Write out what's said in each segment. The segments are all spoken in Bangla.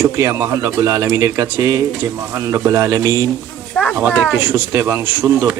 শুক্রিয়া মহান রব্বুল আলমিনের কাছে যে মহান রব্বুল আলমিন আমাদেরকে সুস্থ এবং সুন্দর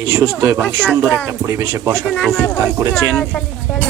এই সুস্থ এবং সুন্দর একটা পরিবেশে বসার তৌফিক দান করেছেন।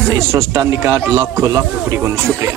সেই স্রষ্টার নিকট লক্ষ লক্ষ কোটি গুণ শুক্রিয়া।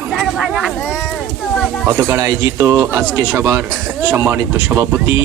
অতকার আয়োজিত আজকে সবার সম্মানিত সভাপতি,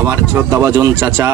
আমার শ্রদ্ধাভাজন চাচা,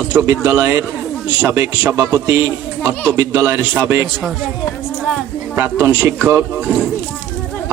অত্র বিদ্যালয়ের সাবেক সভাপতি, অর্থ বিদ্যালয়ের সাবেক প্রাক্তন শিক্ষক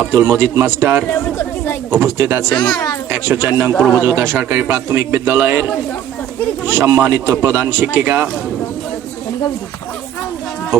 আব্দুল মজিদ মাস্টার উপস্থিত আছেন একশো চার নং পূর্বযোদ্ধা সরকারি প্রাথমিক বিদ্যালয়ের সম্মানিত প্রধান শিক্ষিকা।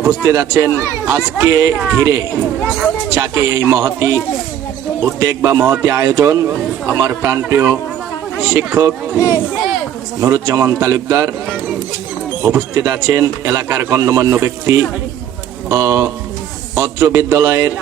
উপস্থিত আছেন আজকে ঘিরে চাকে এই মহতি উদ্যোগ বা মহতি আয়োজন আমার প্রাণপ্রিয় শিক্ষক নুরুজ্জামান তালুকদার। উপস্থিত আছেন এলাকার গণ্যমান্য ব্যক্তি ও অত্র বিদ্যালয়ের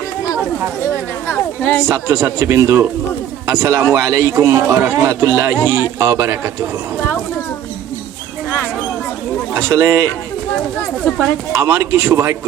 ছাত্রছাত্রীবৃন্দু, আসসালামু আলাইকুম রহমতুল্লাহি আবরাকাতুহ আসলে আমার কি সৌভাগ্য?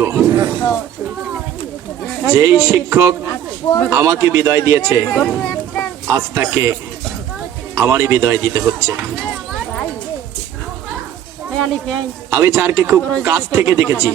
যেই শিক্ষক আমাকে বিদায় দিয়েছে, আজ তাকে আমারই বিদায় দিতে হচ্ছে। আমি স্যারকে খুব কাছ থেকে দেখেছি।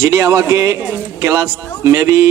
যিনি আমাকে ক্লাস মেবি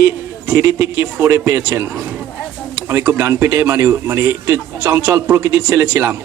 থ্রিতে কি ফোরে পেয়েছেন? আমি খুব ডান পিঠে মানে মানে একটু চঞ্চল প্রকৃতির ছেলে ছিলাম।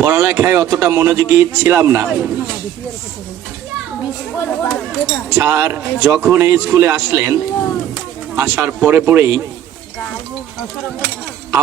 পড়ালেখায় অতটা মনোযোগী ছিলাম না। স্যার যখন এই স্কুলে আসলেন, আসার পরে পরেই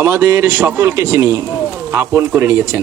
আমাদের সকলকে তিনি আপন করে নিয়েছেন।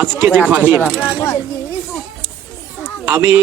আজকে যে ফাহিম আমি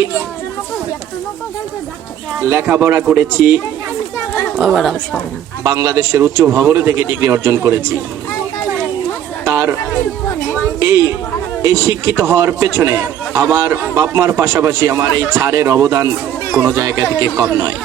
লেখাপড়া করেছি। বাংলাদেশের উচ্চ ভবনে থেকে ডিগ্রি অর্জন করেছি। তার এই এই শিক্ষিত হওয়ার পেছনে আমার বাপমার পাশাপাশি আমার এই ছাড়ের অবদান কোনো জায়গা থেকে কম নয়।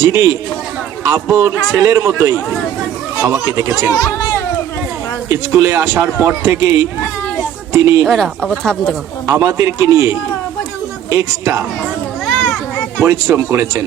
যিনি আপন ছেলের মতোই আমাকে দেখেছেন। স্কুলে আসার পর থেকেই তিনি আমাদেরকে নিয়ে এক্সট্রা পরিশ্রম করেছেন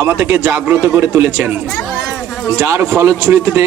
আমাদেরকে জাগ্রত করে তুলেছেন। যার ফলশ্রুতিতে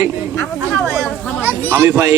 আমি ভাই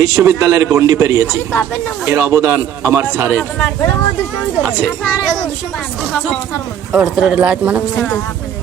বিশ্ববিদ্যালয়ের গণ্ডি পেরিয়েছি। এর অবদান আমার স্যারের আছে।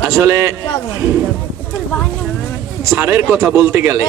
আসলে স্যারের কথা বলতে গেলে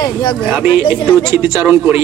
আমি একটু স্মৃতিচারণ করি।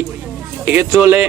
এক্ষেত্রে হলে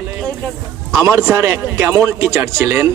আমার স্যার কেমন টিচার ছিলেন?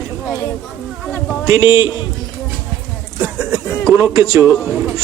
তিনি কোনো কিছু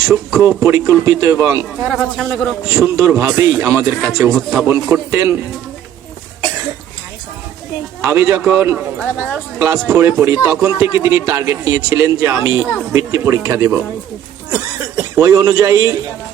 সূক্ষ্ম, পরিকল্পিত এবং সুন্দরভাবেই আমাদের কাছে উপস্থাপন করতেন। আমি যখন ক্লাস ফোরে পড়ি, তখন থেকে তিনি টার্গেট নিয়েছিলেন যে আমি বৃত্তি পরীক্ষা দেব। ওই অনুযায়ী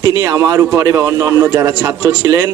তিনি আমার উপরে বা অন্য অন্য যারা ছাত্র ছিলেন,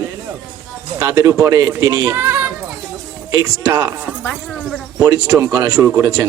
তাদের উপরে তিনি এক্সট্রা পরিশ্রম করা শুরু করেছেন।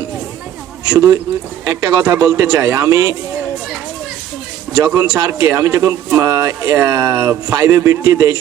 শুধু একটা কথা বলতে চাই, আমি যখন স্যারকে, আমি যখন ফাইভে বৃত্তি দেই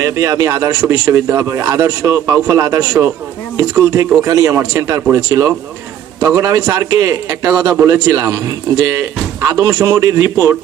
মেবি আমি আদর্শ বিশ্ববিদ্যালয়, আদর্শ, পাউফল আদর্শ স্কুল থেকে ওখানেই আমার সেন্টার পড়েছিল। তখন আমি স্যারকে একটা কথা বলেছিলাম যে, আদমশুমারির রিপোর্ট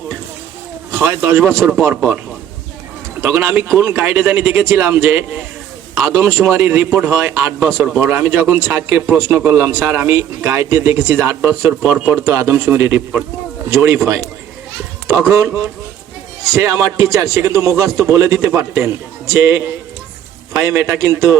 হয় দশ বছর পর পর। তখন আমি কোন গাইডে জানি দেখেছিলাম যে আদমশুমারির রিপোর্ট হয় আট বছর পর। আমি যখন স্যারকে প্রশ্ন করলাম, স্যার, আমি গাইডে দেখেছি যে আট বছর পর পর তো আদমশুমারির রিপোর্ট জরিপ হয়। তখন সে আমার টিচার সে কিন্তু মুখস্থ বলে দিতে পারতেন যে ফাইম এটা কিন্তু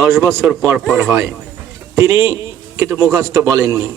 দশ বছর পর পর হয়। তিনি কিন্তু মুখস্থ বলেননি।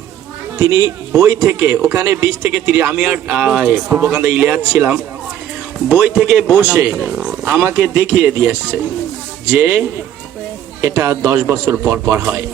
তিনি বই থেকে ওখানে বিশ থেকে তিরিশ আমি আর পূর্বকান্দা ইলিয়াস ছিলাম। বই থেকে বসে আমাকে দেখিয়ে দিয়ে এসছে যে এটা দশ বছর পর পর হয়।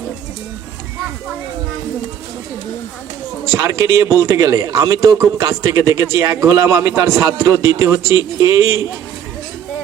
স্যারকে নিয়ে বলতে গেলে আমি তো খুব কাছ থেকে দেখেছি এক হলাম আমি তার ছাত্র দিতে হচ্ছি এই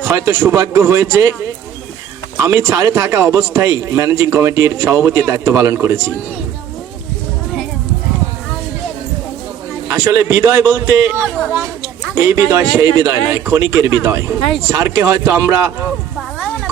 হয়তো সৌভাগ্য হয়েছে। আমি ছাড়ে থাকা অবস্থায় ম্যানেজিং কমিটির সভাপতির দায়িত্ব পালন করেছি। আসলে বিদয় বলতে এই বিদয় সেই বিদয় নয়, ক্ষণিকের বিদয়। স্যারকে হয়তো আমরা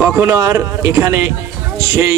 কখনো আর এখানে সেই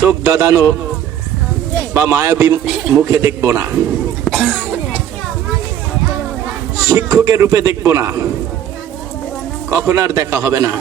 চোখ দাদানো বা মায়াবী মুখে দেখব না। শিক্ষকের রূপে দেখব না। কখন আর দেখা হবে না।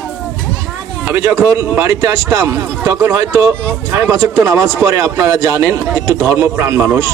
আমি যখন বাড়িতে আসতাম, তখন হয়তো সাড়ে পাঁচক তো নামাজ পড়ে, আপনারা জানেন, একটু ধর্মপ্রাণ মানুষ।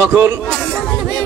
তখন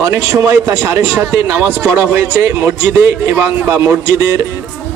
অনেক সময় তার সারের সাথে নামাজ পড়া হয়েছে, মসজিদে এবং বা মসজিদের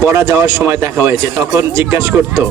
পড়া যাওয়ার সময় দেখা হয়েছে। তখন জিজ্ঞাসা করতো,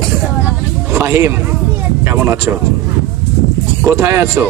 ফাহিম, কেমন আছো? কোথায় আছো?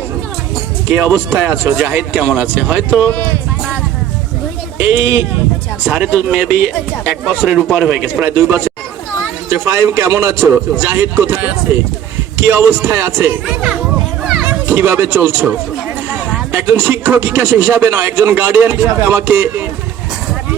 কে অবস্থায় আছো? জাহিদ কেমন আছে? হয়তো এই সাড়ে তো মেবি এক বছরের উপর হয়ে গেছে, প্রায় দুই বছর যে ফাহিম কেমন আছো? জাহিদ কোথায় আছে? কি অবস্থায় আছে? কীভাবে চলছো? একজন শিক্ষক হিসাবে নয়, একজন গার্ডিয়ান হিসাবে আমাকে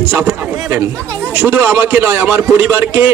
সাপোর্ট করতেন। শুধু আমাকে নয়, আমার পরিবারকে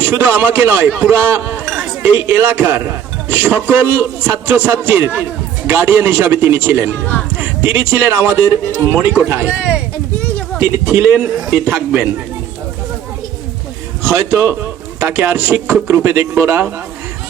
শুধু আমাকে নয়, পুরা এই এলাকার সকল ছাত্রছাত্রীর গার্ডিয়ান হিসাবে তিনি ছিলেন। তিনি ছিলেন আমাদের মণিকোঠায়। তিনি ছিলেন, তিনি থাকবেন। হয়তো তাকে আর শিক্ষক রূপে দেখব না,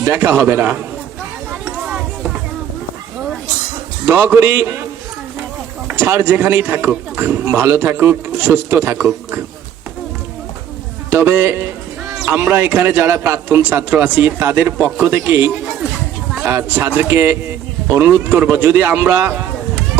দেখা হবে না। দোয়া করি, ছাড় যেখানেই থাকুক, ভালো থাকুক, সুস্থ থাকুক। তবে আমরা এখানে যারা প্রাক্তন ছাত্র আছি, তাদের পক্ষ থেকেই ছাত্রকে অনুরোধ করব, যদি আমরা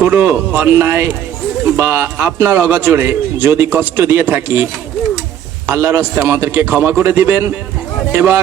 কোনো অন্যায় বা আপনার অগচরে যদি কষ্ট দিয়ে থাকি আল্লাহর হস্তে আমাদেরকে ক্ষমা করে দিবেন এবং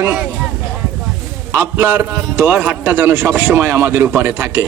আপনার দোয়ার হাটটা যেন সবসময় আমাদের উপরে থাকে।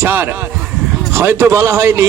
স্যার, হয়তো বলা হয়নি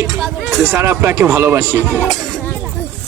যে স্যার আপনাকে ভালোবাসি।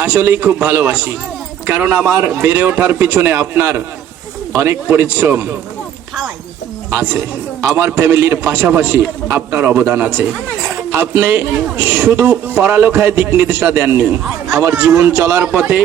আসলেই খুব ভালোবাসি, কারণ আমার বেড়ে ওঠার পিছনে আপনার অনেক পরিশ্রম আছে। আমার ফ্যামিলির পাশাপাশি আপনার অবদান আছে। আপনি শুধু পড়ালেখায় দিক নির্দেশনা দেননি। আমার জীবন চলার পথে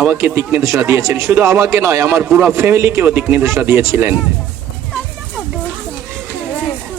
আমাকে দিক নির্দেশনা দিয়েছেন। শুধু আমাকে নয়, আমার পুরো ফ্যামিলিকেও দিক নির্দেশনা দিয়েছিলেন।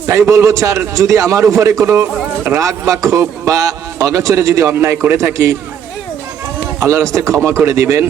তাই বলব, স্যার, যদি আমার উপরে কোনো রাগ বা ক্ষোভ বা অগাচরে যদি অন্যায় করে থাকি, আল্লাহর রাস্তায় ক্ষমা করে দিবেন।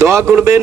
দোয়া করবেন,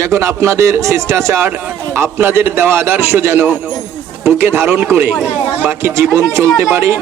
যখন আপনাদের শিষ্টাচার আপনাদের দেওয়া আদর্শ যেন বুকে ধারণ করে বাকি জীবন চলতে পারি,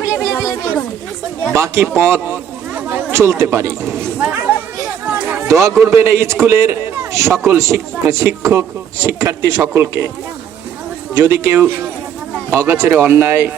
বাকি পথ চলতে পারি। দোয়া করবেন এই স্কুলের সকল শিক- শিক্ষক, শিক্ষার্থী সকলকে। যদি কেউ অগাচরে অন্যায়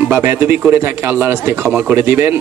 বা বেদবি করে থাকে, আল্লাহর রাস্তায় ক্ষমা করে দিবেন।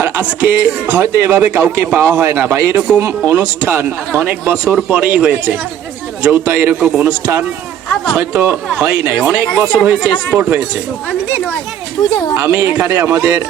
আর আজকে হয়তো এভাবে কাউকে পাওয়া হয় না বা এরকম অনুষ্ঠান অনেক বছর পরেই হয়েছে। যৌতা এরকম অনুষ্ঠান হয়তো হয় নাই। অনেক বছর হয়েছে স্পোর্ট হয়েছে। আমি এখানে আমাদের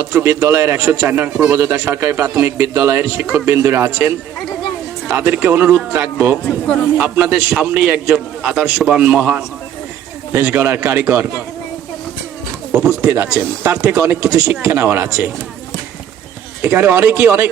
অত্র বিদ্যালয়ের একশো চার নং পূর্বযোদ্ধা সরকারি প্রাথমিক বিদ্যালয়ের শিক্ষক বিন্দুরা আছেন। তাদেরকে অনুরোধ রাখব, আপনাদের সামনেই একজন আদর্শবান, মহান, দেশ গড়ার কারিগর উপস্থিত আছেন। তার থেকে অনেক কিছু শিক্ষা নেওয়ার আছে। এখানে অনেকেই অনেক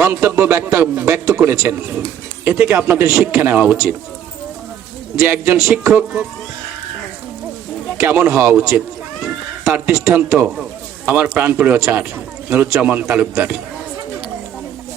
মন্তব্য ব্যক্ত ব্যক্ত করেছেন। এ থেকে আপনাদের শিক্ষা নেওয়া উচিত। যে একজন শিক্ষক কেমন হওয়া উচিত? তার দৃষ্টান্ত আমার প্রাণপ্রিয় চার নুরুজ্জামান তালুকদার।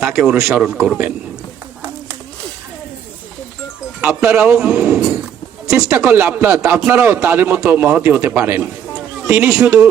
তাকে অনুসরণ করবেন। আপনারাও চেষ্টা করলে আপনার, আপনারাও তাদের মতো মহতি হতে পারেন। তিনি শুধু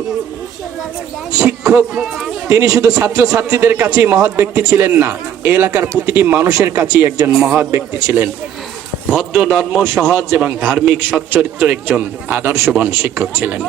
শিক্ষক তিনি শুধু ছাত্রছাত্রীদের কাছেই মহৎ ব্যক্তি ছিলেন না এলাকার প্রতিটি মানুষের কাছেই একজন মহৎ ব্যক্তি ছিলেন। ভদ্র, নর্ম, সহজ এবং ধার্মিক, সচ্চরিত্র একজন আদর্শবান শিক্ষক ছিলেন।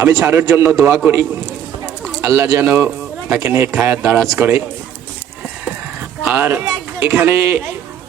আমি ছাড়ের জন্য দোয়া করি, আল্লাহ যেন তাকে নিয়ে খায়াত দারাজ করে। আর এখানে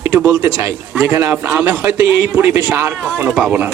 একটু বলতে চাই, যেখানে আমি হয়তো এই পরিবেশে আর কখনো পাবো না।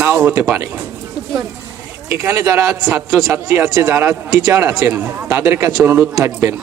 নাও হতে পারে। এখানে যারা ছাত্র ছাত্রী আছে, যারা টিচার আছেন, তাদের কাছে অনুরোধ থাকবেন,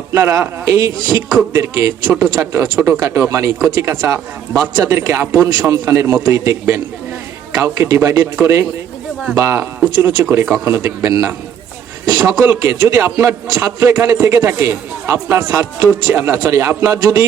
আপনারা এই শিক্ষকদেরকে, ছোট ছোট, ছোটখাটো মানে কচিকাচা বাচ্চাদেরকে আপন সন্তানের মতোই দেখবেন। কাউকে ডিভাইডেড করে বা উঁচু নিচু করে কখনো দেখবেন না। সকলকে, যদি আপনার ছাত্র এখানে থেকে থাকে, আপনার ছাত্র সরি আপনার যদি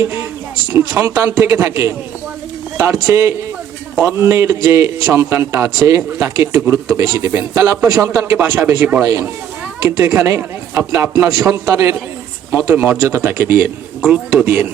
সন্তান থেকে থাকে, তার চেয়ে অন্যের যে সন্তানটা আছে তাকে একটু গুরুত্ব বেশি দেবেন। তাহলে আপনার সন্তানকে বাসায় বেশি পড়াইন কিন্তু এখানে আপনি আপনার সন্তানের মতো মর্যাদা তাকে দিয়েন গুরুত্ব দিয়েন।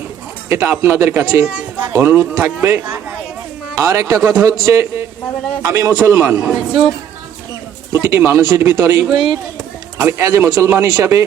এটা আপনাদের কাছে অনুরোধ থাকবে। আর একটা কথা হচ্ছে আমি মুসলমান। প্রতিটি মানুষের ভিতরেই আমি অ্যাজ এ মুসলমান হিসাবে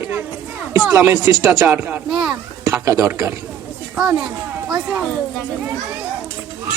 ইসলামের শিষ্টাচার থাকা দরকার।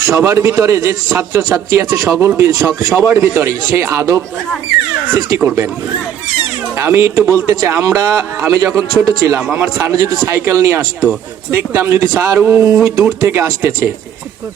সবার ভিতরে যে ছাত্রছাত্রী আছে, সকল সবার ভিতরেই সেই আদব সৃষ্টি করবেন। আমি একটু বলতে চাই, আমরা, আমি যখন ছোট ছিলাম, আমার স্যার যদি সাইকেল নিয়ে আসতো, দেখতাম যদি স্যার ওই দূর থেকে আসতেছে,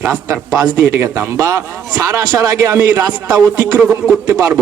রাস্তার পাশ দিয়ে হেঁটে গেতাম বা স্যার আসার আগে আমি রাস্তা অতিক্রম করতে পারব,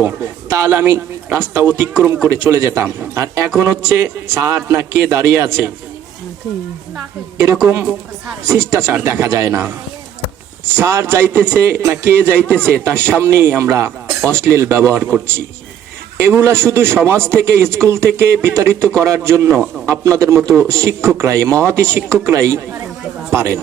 তাহলে আমি রাস্তা অতিক্রম করে চলে যেতাম। আর এখন হচ্ছে স্যার না কে দাঁড়িয়ে আছে, এরকম শিষ্টাচার দেখা যায় না। স্যার যাইতেছে না কে যাইতেছে, তার সামনেই আমরা অশ্লীল ব্যবহার করছি। এগুলা শুধু সমাজ থেকে, স্কুল থেকে বিতাড়িত করার জন্য আপনাদের মতো শিক্ষকরাই মহাতি শিক্ষকরাই পারেন।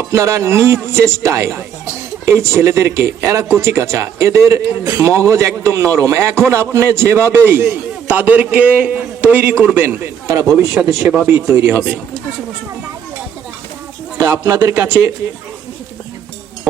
আপনারা নিজ চেষ্টায় এই ছেলেদেরকে, এরা কচি কাঁচা, এদের মগজ একদম নরম। এখন আপনি যেভাবেই তাদেরকে তৈরি করবেন, তারা ভবিষ্যতে সেভাবেই তৈরি হবে। তা আপনাদের কাছে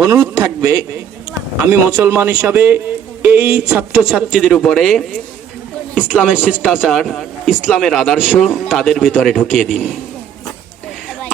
অনুরোধ থাকবে, আমি মুসলমান হিসাবে এই ছাত্রছাত্রীদের উপরে ইসলামের শিষ্টাচার, ইসলামের আদর্শ তাদের ভিতরে ঢুকিয়ে দিন।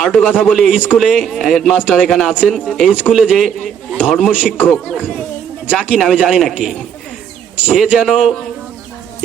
আর একটা কথা বলি, এই স্কুলে হেডমাস্টার এখানে আছেন। এই স্কুলে যে ধর্ম শিক্ষক, যা কিনা আমি জানি না কি, সে যেন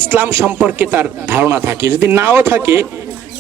ইসলাম সম্পর্কে তার ধারণা থাকে। যদি নাও থাকে,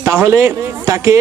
তাহলে তাকে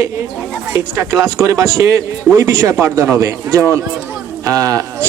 এক্সট্রা ক্লাস করে বা সে ওই বিষয়ে পাঠদান হবে। যেমন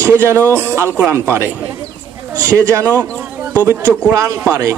সে যেন আল কোরআন পারে, সে যেন পবিত্র কোরআন পারে।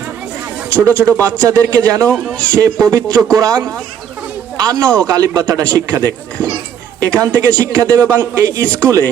ছোট ছোট বাচ্চাদেরকে যেন সে পবিত্র কোরআন আর না হোক আলিফ বাতাটা শিক্ষা দেখ এখান থেকে শিক্ষা দেবে এবং এই স্কুলে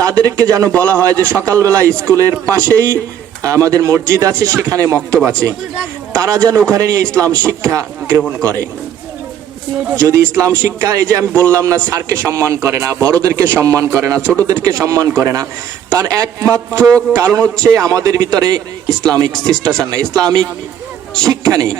তাদেরকে যেন বলা হয় যে সকালবেলা স্কুলের পাশেই আমাদের মসজিদ আছে, সেখানে মক্তব আছে। তারা যেন ওখানে নিয়ে ইসলাম শিক্ষা গ্রহণ করে। যদি ইসলাম শিক্ষা, এই যে আমি বললাম না, স্যারকে সম্মান করে না, বড়দেরকে সম্মান করে না, ছোটদেরকে সম্মান করে না, তার একমাত্র কারণ হচ্ছে আমাদের ভিতরে ইসলামিক শিষ্টাচার নেই, ইসলামিক শিক্ষা নেই।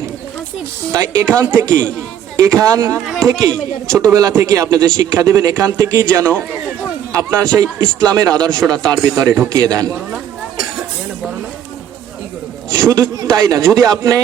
তাই এখান থেকেই এখান থেকেই, ছোটবেলা থেকে আপনি যে শিক্ষা দেবেন, এখান থেকেই যেন আপনার সেই ইসলামের আদর্শটা তার ভিতরে ঢুকিয়ে দেন। শুধু তাই না, যদি আপনি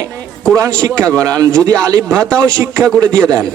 কোরআন শিক্ষা করান, যদি আলিফ ভাতাও শিক্ষা করে দিয়ে দেন,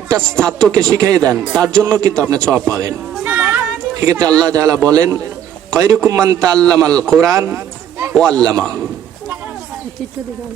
একটা ছাত্রকে শিখিয়ে দেন, তার জন্য কিন্তু আপনি সব পাবেন। এক্ষেত্রে আল্লাহ তাআলা বলেন কয়রুকুম মান তাআল্লামাল কোরআন ও আল্লামা।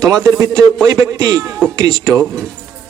তোমাদের ভিতরে ওই ব্যক্তি উৎকৃষ্ট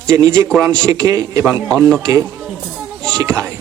যে নিজে কোরআন শেখে এবং অন্যকে শিখায়।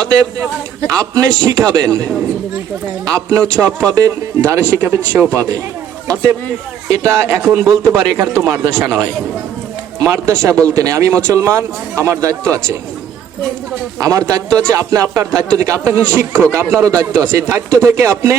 অতএব আপনি শিখাবেন, আপনিও সব পাবেন, যারা শিখাবেন সেও পাবে। অতএব এটা এখন বলতে পারে, এখানে তো মাদ্রাসা নয়। মাদ্রাসা বলতে নেই। আমি মুসলমান, আমার দায়িত্ব আছে। আমার দায়িত্ব আছে, আপনি আপনার দায়িত্ব থেকে, আপনি একজন শিক্ষক, আপনারও দায়িত্ব আছে। এই দায়িত্ব থেকে আপনি,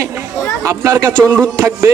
আপনার কাছে অনুরোধ থাকবে,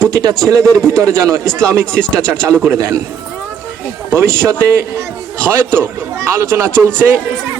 প্রতিটা ছেলেদের ভিতরে যেন ইসলামিক শিষ্টাচার চালু করে দেন। ভবিষ্যতে হয়তো আলোচনা চলছে,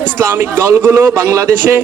ইসলামিক দলগুলো বাংলাদেশে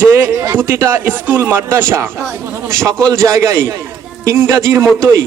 যে প্রতিটা স্কুল, মাদ্রাসা, সকল জায়গায় ইংরাজির মতোই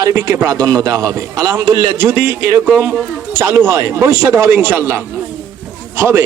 আরবিকে প্রাধান্য দেওয়া হবে। আলহামদুলিল্লাহ, যদি এরকম চালু হয় ভবিষ্যতে হবে ইনশাল্লাহ হবে,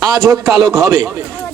আজ হোক কালক হবে।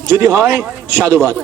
যদি হয়, সাধুবাদ।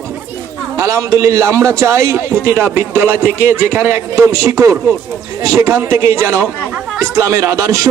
আলহামদুলিল্লাহ, আমরা চাই প্রতিটা বিদ্যালয় থেকে, যেখানে একদম শিকড়, সেখান থেকেই যেন ইসলামের আদর্শ,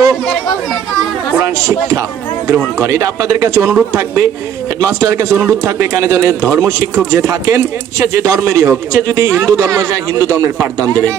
কোরআন শিক্ষা গ্রহণ করে। এটা আপনাদের কাছে অনুরোধ থাকবে, হেডমাস্টারের কাছে অনুরোধ থাকবে, এখানে যেন ধর্ম শিক্ষক যে থাকেন, সে যে ধর্মেরই হোক, সে যদি হিন্দু ধর্ম চায়, হিন্দু ধর্মের পাঠদান দেবেন।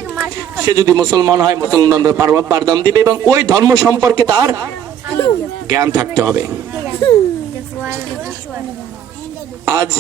সে যদি মুসলমান হয়, মুসলমান ধর্মের পাঠদান দিবে এবং ওই ধর্ম সম্পর্কে তার জ্ঞান থাকতে হবে। আজ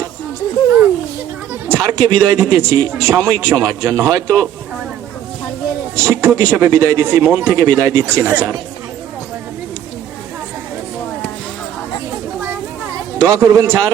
ছাড়কে বিদায় দিতেছি সাময়িক সময়ের জন্য। হয়তো শিক্ষক হিসেবে বিদায় দিচ্ছি মন থেকে বিদায় দিচ্ছি না, স্যার। দোয়া করবেন, স্যার।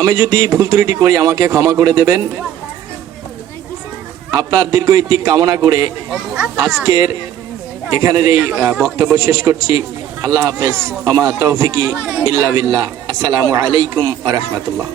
আমি যদি ভুল ত্রুটি করি, আমাকে ক্ষমা করে দেবেন। আপনার দীর্ঘ ইতিক কামনা করে আজকের এখানের এই বক্তব্য শেষ করছি। আল্লাহ হাফেজ। আমা তৌফিকি ইল্লা বিল্লাহ। আসসালামু আলাইকুম রহমতুল্লাহ।